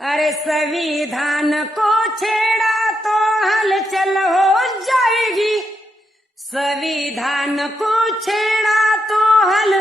अरे संविधान को छेड़ा तो हलचल हो जाएगी। संविधान को छेड़ा तो हल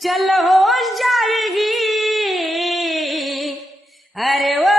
चल हो जाएगी। अरे वो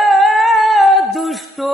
दुष्टो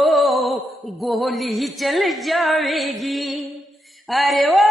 गोली ही चल जाएगी। अरे वो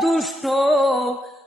दुष्टो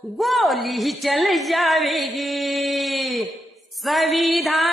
गोली ही चल जाएगी। संविधान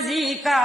मजी का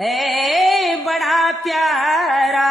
है बड़ा प्यारा,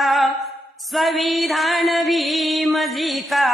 संविधान भी मजी का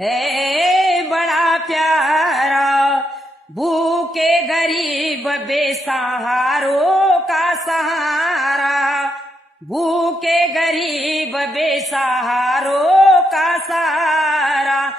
है बड़ा प्यारा। भूखे गरीब बेसहारों का सहारा, भूखे गरीब बेसहारों का सहारा।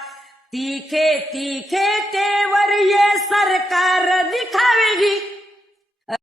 तीखे तीखे तेवर